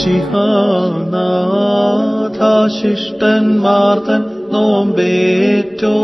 മിശിഹാനാഥാശിഷ്ടന്മാർ തൻ നോമ്പേറ്റോ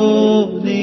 നീ?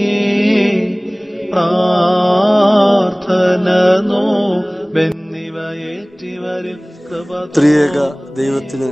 പ്രാർത്ഥന നോബെന്നിവയേറ്റിവരിൽ കൃപ ത്രിയേക ദൈവത്തിന്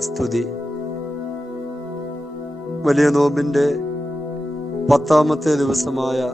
സ്തുതി. വലിയ നോമ്പിന്റെ പത്താമത്തെ ദിവസമായ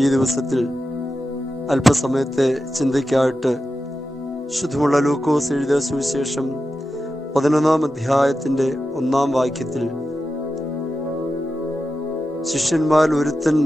ഈ ദിവസത്തിൽ അല്പസമയത്തെ ചിന്തയ്ക്കായിട്ട് ശുദ്ധമുള്ള ലൂക്കോസ് എഴുതിയ സുവിശേഷം പതിനൊന്നാം അധ്യായത്തിന്റെ ഒന്നാം വാക്യത്തിൽ ശിഷ്യന്മാരിൽ ഒരുത്തൻ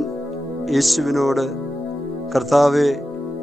യേശുവിനോട് കർത്താവെ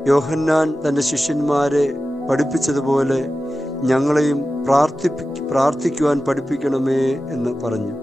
യോഹന്നാൻ തന്റെ ശിഷ്യന്മാരെ പഠിപ്പിച്ചതുപോലെ ഞങ്ങളെയും പ്രാർത്ഥിപ്പി പ്രാർത്ഥിക്കുവാൻ പഠിപ്പിക്കണമേ എന്ന് പറഞ്ഞു.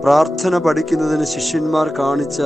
പ്രാർത്ഥന പഠിക്കുന്നതിന് ശിഷ്യന്മാർ കാണിച്ച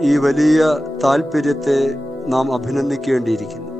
ഈ വലിയ താല്പര്യത്തെ നാം അഭിനന്ദിക്കേണ്ടിയിരിക്കുന്നു.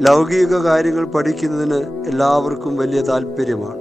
ലൗകിക കാര്യങ്ങൾ പഠിക്കുന്നതിന് എല്ലാവർക്കും വലിയ താല്പര്യമാണ്.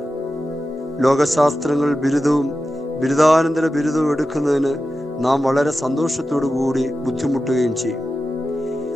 ലോകശാസ്ത്രങ്ങൾ ബിരുദവും ബിരുദാനന്തര ബിരുദവും എടുക്കുന്നതിന് നാം വളരെ സന്തോഷത്തോടു കൂടി ബുദ്ധിമുട്ടുകയും ചെയ്യും.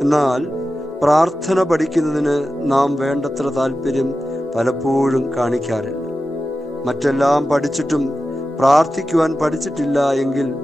എന്നാൽ പ്രാർത്ഥന പഠിക്കുന്നതിന് നാം വേണ്ടത്ര താല്പര്യം പലപ്പോഴും കാണിക്കാറില്ല. മറ്റെല്ലാം പഠിച്ചിട്ടും പ്രാർത്ഥിക്കുവാൻ പഠിച്ചിട്ടില്ല എങ്കിൽ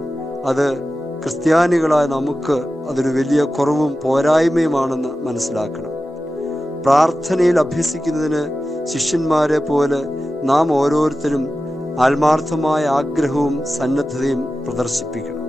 അത് ക്രിസ്ത്യാനികളായ നമുക്ക് അതൊരു വലിയ കുറവും പോരായ്മയുമാണെന്ന് മനസ്സിലാക്കണം. പ്രാർത്ഥനയിൽ അഭ്യസിക്കുന്നതിന് ശിഷ്യന്മാരെ പോലെ നാം ഓരോരുത്തരും ആത്മാർത്ഥമായ ആഗ്രഹവും സന്നദ്ധതയും പ്രദർശിപ്പിക്കണം.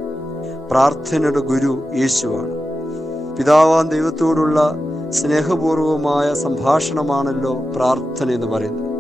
പ്രാർത്ഥനയുടെ ഗുരു യേശുവാണ്. പിതാവാൻ ദൈവത്തോടുള്ള സ്നേഹപൂർവമായ സംഭാഷണമാണല്ലോ പ്രാർത്ഥന എന്ന് പറയുന്നത്.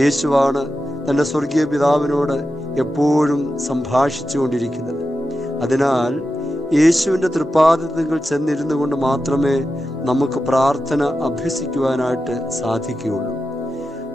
യേശുവാണ് തന്റെ സ്വർഗീയ പിതാവിനോട് എപ്പോഴും സംഭാഷിച്ചുകൊണ്ടിരിക്കുന്നത്. അതിനാൽ യേശുവിന്റെ തൃപ്പാദത്തിൽ ചെന്നിരുന്നു കൊണ്ട് മാത്രമേ നമുക്ക് പ്രാർത്ഥന അഭ്യസിക്കുവാനായിട്ട് സാധിക്കുകയുള്ളൂ.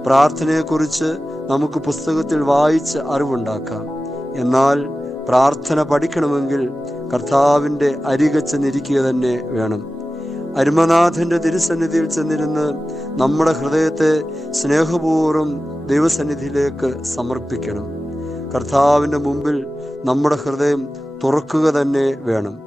പ്രാർത്ഥനയെക്കുറിച്ച് നമുക്ക് പുസ്തകത്തിൽ വായിച്ച് അറിവുണ്ടാക്കാം. എന്നാൽ പ്രാർത്ഥന പഠിക്കണമെങ്കിൽ കർത്താവിന്റെ അരികെ ചെന്നിരിക്കുക തന്നെ വേണം. അരുമനാഥന്റെ തിരുസന്നിധിയിൽ ചെന്നിരുന്ന് നമ്മുടെ ഹൃദയത്തെ സ്നേഹപൂർവം ദൈവസന്നിധിയിലേക്ക് സമർപ്പിക്കണം. കർത്താവിന്റെ മുമ്പിൽ നമ്മുടെ ഹൃദയം തുറക്കുക തന്നെ വേണം.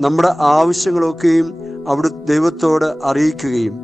നമ്മുടെ ആവശ്യങ്ങളൊക്കെയും അവിടെ ദൈവത്തോട് അറിയിക്കുകയും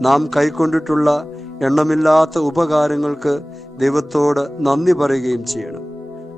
നാം കൈക്കൊണ്ടിട്ടുള്ള എണ്ണമില്ലാത്ത ഉപകാരങ്ങൾക്ക് ദൈവത്തോട് നന്ദി പറയുകയും ചെയ്യണം.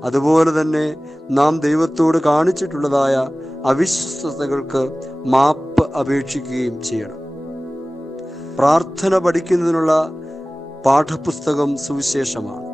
അതുപോലെ തന്നെ നാം ദൈവത്തോട് കാണിച്ചിട്ടുള്ളതായ അവിശ്വസതകൾക്ക് മാപ്പ് അപേക്ഷിക്കുകയും ചെയ്യണം. പ്രാർത്ഥന പഠിക്കുന്നതിനുള്ള പാഠപുസ്തകം സുവിശേഷമാണ്.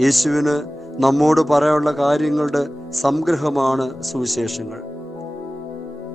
യേശുവിന് നമ്മോട് പറയാനുള്ള കാര്യങ്ങളുടെ സംഗ്രഹമാണ് സുവിശേഷങ്ങൾ.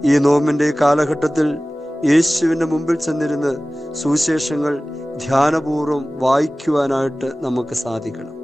ഈ നോമ്പിന്റെ കാലഘട്ടത്തിൽ യേശുവിന്റെ മുമ്പിൽ ചെന്നിരുന്ന് സുവിശേഷങ്ങൾ ധ്യാനപൂർവം വായിക്കുവാനായിട്ട് നമുക്ക് സാധിക്കണം.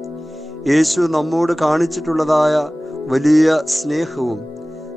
യേശു നമ്മോട് കാണിച്ചിട്ടുള്ളതായ വലിയ സ്നേഹവും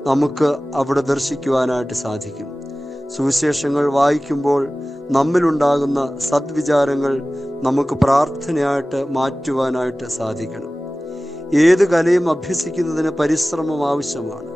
നമുക്ക് അവിടെ ദർശിക്കുവാനായിട്ട് സാധിക്കും. സുവിശേഷങ്ങൾ വായിക്കുമ്പോൾ നമ്മിലുണ്ടാകുന്ന സദ്വിചാരങ്ങൾ നമുക്ക് പ്രാർത്ഥനയായിട്ട് മാറ്റുവാനായിട്ട് സാധിക്കണം. ഏത് കലയും അഭ്യസിക്കുന്നതിന് പരിശ്രമം ആവശ്യമാണ്.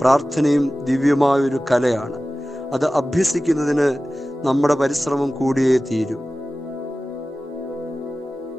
പ്രാർത്ഥനയും ദിവ്യമായൊരു കലയാണ്. അത് അഭ്യസിക്കുന്നതിന് നമ്മുടെ പരിശ്രമം കൂടിയേ തീരൂ.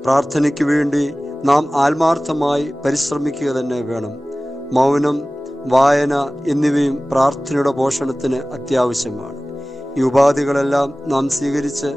പ്രാർത്ഥനയ്ക്ക് വേണ്ടി നാം ആത്മാർത്ഥമായി പരിശ്രമിക്കുക തന്നെ വേണം. മൗനം വായന എന്നിവയും പ്രാർത്ഥനയുടെ പോഷണത്തിന് അത്യാവശ്യമാണ്. ഈ ഉപാധികളെല്ലാം നാം സ്വീകരിച്ച്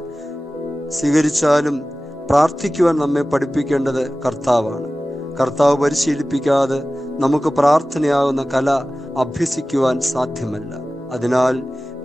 സ്വീകരിച്ചാലും പ്രാർത്ഥിക്കുവാൻ നമ്മെ പഠിപ്പിക്കേണ്ടത് കർത്താവാണ്. കർത്താവ് പരിശീലിപ്പിക്കാതെ നമുക്ക് പ്രാർത്ഥനയാകുന്ന കല അഭ്യസിക്കുവാൻ സാധ്യമല്ല. അതിനാൽ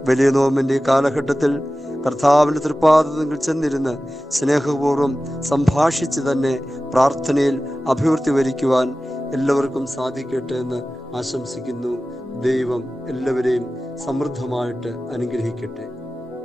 വലിയ നോമിന്റെ ഈ കാലഘട്ടത്തിൽ കർത്താവിന്റെ തൃപ്പാദങ്ങൾ ചെന്നിരുന്ന് സ്നേഹപൂർവം സംഭാഷിച്ച് തന്നെ പ്രാർത്ഥനയിൽ അഭിവൃദ്ധി വരിക്കുവാൻ എല്ലാവർക്കും സാധിക്കട്ടെ എന്ന് ആശംസിക്കുന്നു. ദൈവം എല്ലാവരെയും സമൃദ്ധമായിട്ട് അനുഗ്രഹിക്കട്ടെ.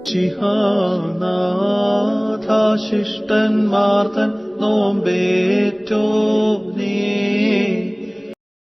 ശിഹാനാഥാശിഷ്ടന്മാർ തൻ നോമ്പേറ്റോ